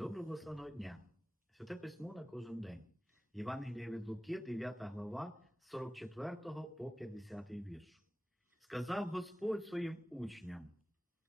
Доброго благословеного дня! Святе письмо на кожен день. Євангелія від Луки, 9 глава, 44 по 50 вірш. Сказав Господь своїм учням: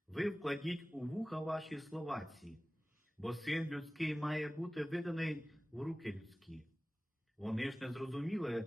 Ви вкладіть у вуха ваші слова ці, бо син людський має бути виданий в руки людські. Вони ж не зрозуміли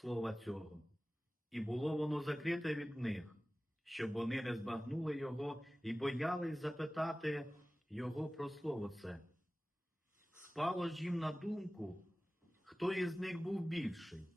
слова цього, і було воно закрите від них, щоб вони не збагнули його і боялись запитати його про слово це. Спало ж їм на думку, хто із них був більший.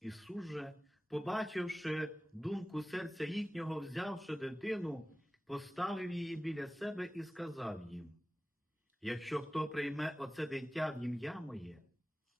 Ісус же, побачивши думку серця їхнього, взявши дитину, поставив її біля себе і сказав їм: Якщо хто прийме оце дитя в ім'я моє,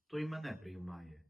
то й мене приймає.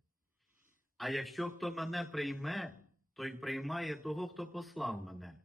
А якщо хто мене прийме, той приймає того, хто послав мене.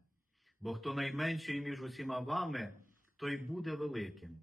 Бо хто найменший між усіма вами, той буде великим.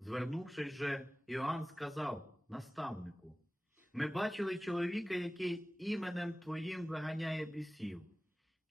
Звернувшись же, Іоанн сказав наставнику: Ми бачили чоловіка, який іменем Твоїм виганяє бісів,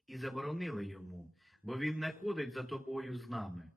і заборонили йому, бо він не ходить за тобою з нами.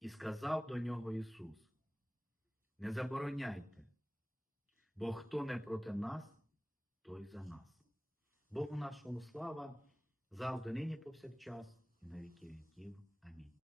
І сказав до нього Ісус: Не забороняйте, бо хто не проти нас, той за нас. Богу нашому слава завжди нині повсякчас і на віки віків. Амінь.